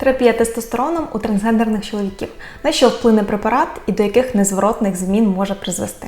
Терапія тестостероном у трансгендерних чоловіків. На що вплине препарат і до яких незворотних змін може призвести?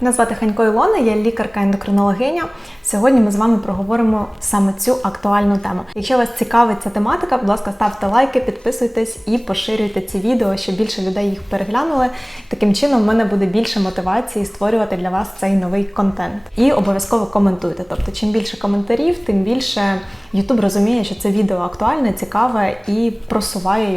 Мене звати Ханько Ілона, я лікарка-ендокринологиня. Сьогодні ми з вами проговоримо саме цю актуальну тему. Якщо вас цікавить ця тематика, будь ласка, ставте лайки, підписуйтесь і поширюйте ці відео, щоб більше людей їх переглянули. Таким чином, в мене буде більше мотивації створювати для вас цей новий контент. І обов'язково коментуйте. Тобто, чим більше коментарів, тим більше YouTube розуміє, що це відео актуальне, цікаве і просуває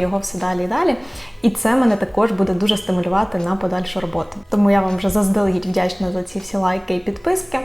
його все далі і далі. І це мене також буде дуже стимулювати на подальшу роботу. Тому я вам вже заздалегідь вдячна за ці всі лайки і підписки.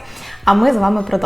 А ми з вами продовжуємо.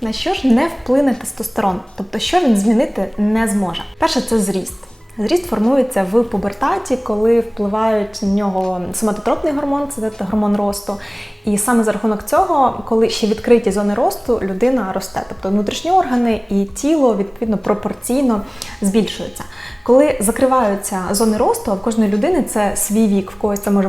На що ж не вплине тестостерон? Тобто, що він змінити не зможе? Перше, це зріст. Зріст формується в пубертаті, коли впливають на нього соматотропний гормон, це гормон росту. І саме за рахунок цього, коли ще відкриті зони росту, людина росте. Тобто внутрішні органи і тіло відповідно пропорційно збільшуються. Коли закриваються зони росту, а в кожної людини це свій вік, в когось це може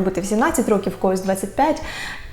бути в 17 років, в когось 25.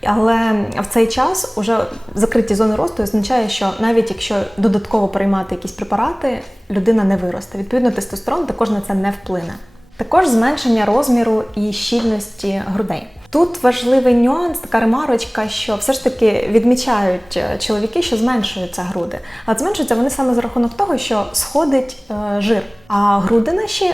Але в цей час уже закриті зони росту означає, що навіть якщо додатково приймати якісь препарати, людина не виросте. Відповідно, тестостерон також на це не вплине. Також зменшення розміру і щільності грудей. Тут важливий нюанс, така ремарочка, що все ж таки відмічають чоловіки, що зменшуються груди. А зменшуються вони саме за рахунок того, що сходить е, жир. А груди наші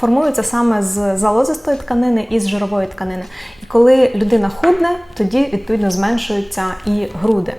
формуються саме з залозистої тканини і з жирової тканини. І коли людина худне, тоді відповідно зменшуються і груди.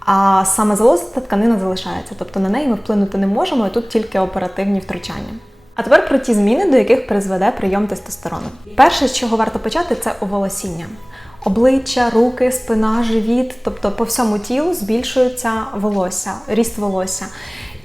А саме залозиста тканина залишається, тобто на неї ми вплинути не можемо, і тут тільки оперативні втручання. А тепер про ті зміни, до яких призведе прийом тестостерону. Перше, з чого варто почати, це оволосіння. Обличчя, руки, спина, живіт, тобто по всьому тілу збільшується волосся, ріст волосся.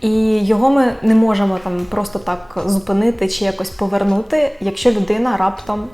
І його ми не можемо там просто так зупинити чи якось повернути, якщо людина раптом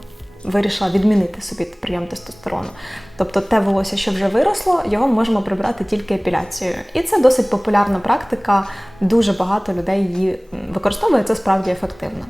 вирішила відмінити собі прийом тестостерону. Тобто те волосся, що вже виросло, його можемо прибрати тільки епіляцією. І це досить популярна практика, дуже багато людей її використовує, це справді ефективно.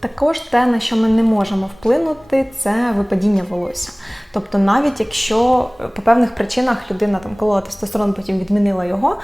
Також те, на що ми не можемо вплинути, це випадіння волосся. Тобто, навіть якщо по певних причинах людина там колола тестостерон, потім відмінила його,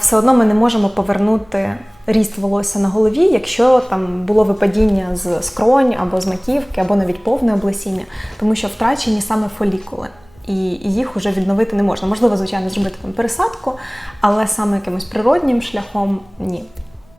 все одно ми не можемо повернути ріст волосся на голові, якщо там було випадіння з скронь або з маківки, або навіть повне облесіння, тому що втрачені саме фолікули. І їх вже відновити не можна. Можливо, звичайно, зробити там пересадку, але саме якимось природнім шляхом ні.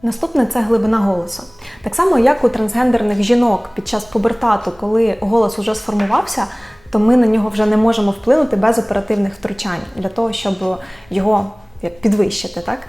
Наступне це глибина голосу. Так само, як у трансгендерних жінок під час пубертату, коли голос вже сформувався, то ми на нього вже не можемо вплинути без оперативних втручань для того, щоб його як підвищити. так?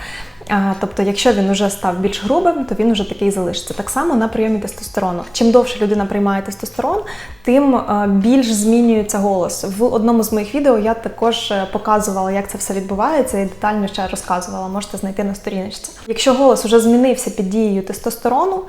Тобто, якщо він вже став більш грубим, то він вже такий залишиться. Так само на прийомі тестостерону. Чим довше людина приймає тестостерон, тим більш змінюється голос. В одному з моїх відео я також е, показувала, як це все відбувається, і детально ще розказувала. Можете знайти на сторіночці. Якщо голос вже змінився під дією тестостерону,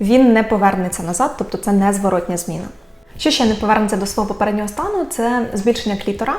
він не повернеться назад, тобто це не зворотня зміна. Що ще не повернеться до свого попереднього стану, це збільшення клітора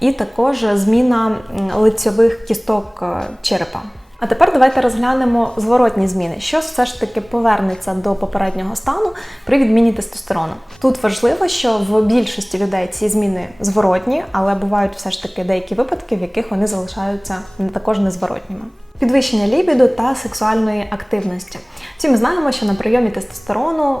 і також зміна лицьових кісток е, черепа. А тепер давайте розглянемо зворотні зміни, що все ж таки повернеться до попереднього стану при відміні тестостерону. Тут важливо, що в більшості людей ці зміни зворотні, але бувають все ж таки деякі випадки, в яких вони залишаються також незворотніми. Підвищення лібіду та сексуальної активності. Всі ми знаємо, що на прийомі тестостерону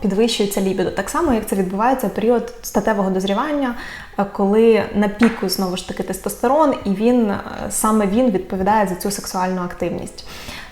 підвищується лібіду, так само як це відбувається в період статевого дозрівання, е, коли на піку знову ж таки тестостерон, і він е, саме він відповідає за цю сексуальну активність.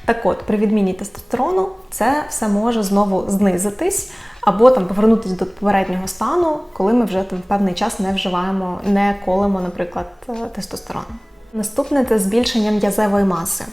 Так от, при відміні тестостерону це все може знову знизитись або там повернутися до попереднього стану, коли ми вже там певний час не вживаємо, не колемо, наприклад, е, тестостерон. Наступне це збільшення м'язевої маси.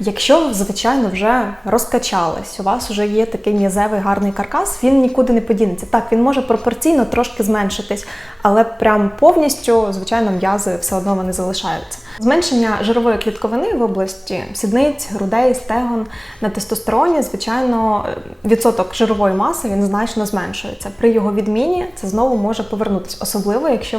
Якщо, звичайно, вже розкачались, у вас вже є такий м'язевий гарний каркас, він нікуди не подінеться. Так, він може пропорційно трошки зменшитись, але прям повністю, звичайно, м'язи все одно вони залишаються. Зменшення жирової клітковини в області сідниць, грудей, стегон на тестостероні, звичайно, відсоток жирової маси він значно зменшується. При його відміні це знову може повернутися, особливо якщо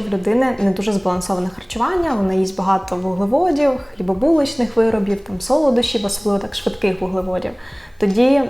в людини не дуже збалансоване харчування, вона їсть багато вуглеводів, хлібобулочних виробів, там солодощів, особливо так швидких вуглеводів. Тоді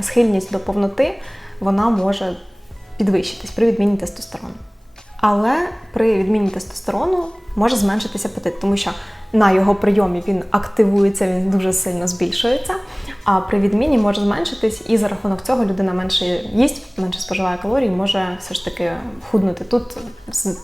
схильність до повноти вона може підвищитись при відміні тестостерону. Але при відміні тестостерону може зменшитися апетит, тому що на його прийомі він активується, він дуже сильно збільшується. А при відміні може зменшитись, і за рахунок цього людина менше їсть, менше споживає калорій, може все ж таки худнути. Тут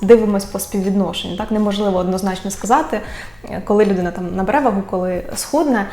дивимось по співвідношенню. Так неможливо однозначно сказати, коли людина там набере вагу, коли схудне.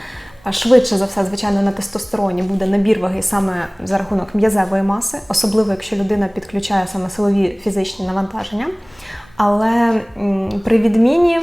Швидше за все, звичайно, на тестостероні буде набір ваги саме за рахунок м'язевої маси, особливо якщо людина підключає саме силові фізичні навантаження. Але при відміні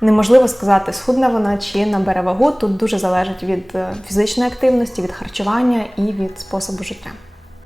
неможливо сказати, схудне вона чи набере вагу. Тут дуже залежить від е, фізичної активності, від харчування і від способу життя.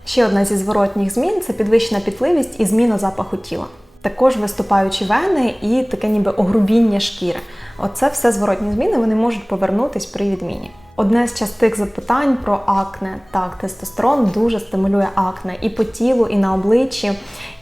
Ще одна зі зворотніх змін це підвищена пітливість і зміна запаху тіла. Також виступаючі вени і таке ніби огрубіння шкіри. Оце все зворотні зміни, вони можуть повернутись при відміні. Одне з частих запитань про акне. Так, тестостерон дуже стимулює акне і по тілу, і на обличчі.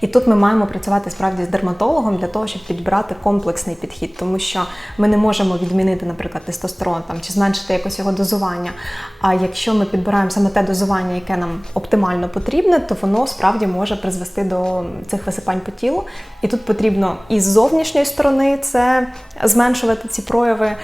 І тут ми маємо працювати справді з дерматологом для того, щоб підбирати комплексний підхід, тому що ми не можемо відмінити, наприклад, тестостерон там чи зменшити якось його дозування. А якщо ми підбираємо саме те дозування, яке нам оптимально потрібне, то воно справді може призвести до цих висипань по тілу. І тут потрібно і з зовнішньої сторони це зменшувати ці прояви,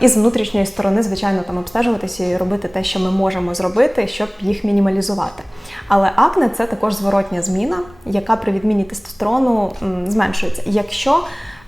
і з внутрішньої сторони, звичайно, там обстежуватися і робити те, що ми можемо зробити, щоб їх мінімалізувати. Але акне це також зворотня зміна, яка при відміні тестостерону зменшується. Якщо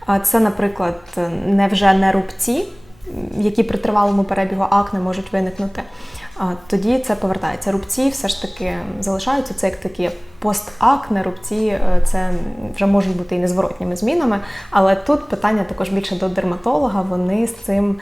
е, це, наприклад, не вже не рубці, які при тривалому перебігу акне можуть виникнути, тоді це повертається. Рубці все ж таки залишаються. Це як такі постакне, рубці е, це вже можуть бути і незворотніми змінами. Але тут питання також більше до дерматолога. Вони з цим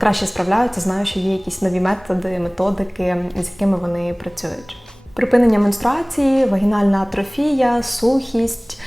краще справляються, знаю, що є якісь нові методи, методики, з якими вони працюють. Припинення менструації, вагінальна атрофія, сухість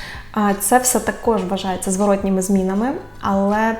це все також вважається зворотніми змінами, але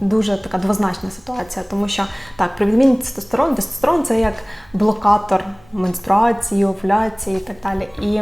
дуже така двозначна ситуація, тому що так, при відміні тестостерону, тестостерон це як блокатор менструації, овуляції і так далі. І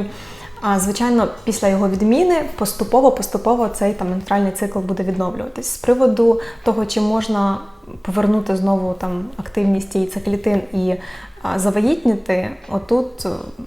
а, звичайно, після його відміни поступово-поступово цей там менструальний цикл буде відновлюватись. З приводу того, чи можна повернути знову там активність і циклітин і а, завагітніти, отут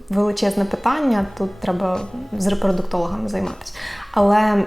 величезне питання, тут треба з репродуктологами займатися. Але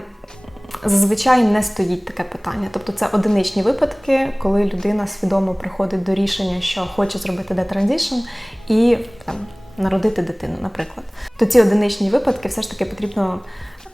зазвичай не стоїть таке питання. Тобто це одиничні випадки, коли людина свідомо приходить до рішення, що хоче зробити детранзішн і там, народити дитину, наприклад. То ці одиничні випадки все ж таки потрібно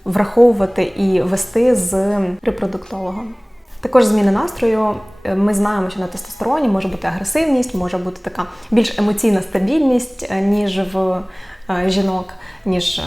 враховувати і вести з репродуктологом. Також зміни настрою. Ми знаємо, що на тестостероні може бути агресивність, може бути така більш емоційна стабільність, е, ніж в е, жінок, ніж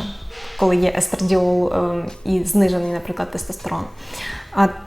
коли є естрадіол е, і знижений, наприклад, тестостерон.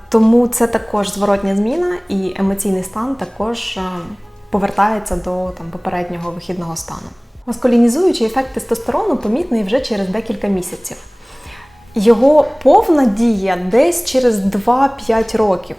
Тому це також зворотня зміна, і емоційний стан також повертається до там попереднього вихідного стану. Маскулінізуючий ефект тестостерону помітний вже через декілька місяців. Його повна дія десь через 2-5 років.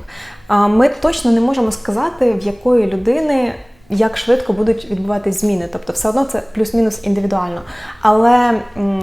Ми точно не можемо сказати, в якої людини як швидко будуть відбуватись зміни. Тобто, все одно це плюс-мінус індивідуально. Але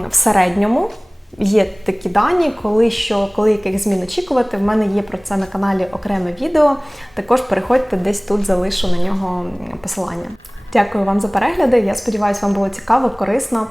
в середньому є такі дані, коли що, коли яких змін очікувати. В мене є про це на каналі окреме відео. Також переходьте десь тут, залишу на нього посилання. Дякую вам за перегляди. Я сподіваюся, вам було цікаво, корисно.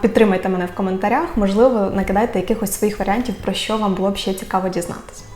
Підтримайте мене в коментарях, можливо, накидайте якихось своїх варіантів, про що вам було б ще цікаво дізнатися.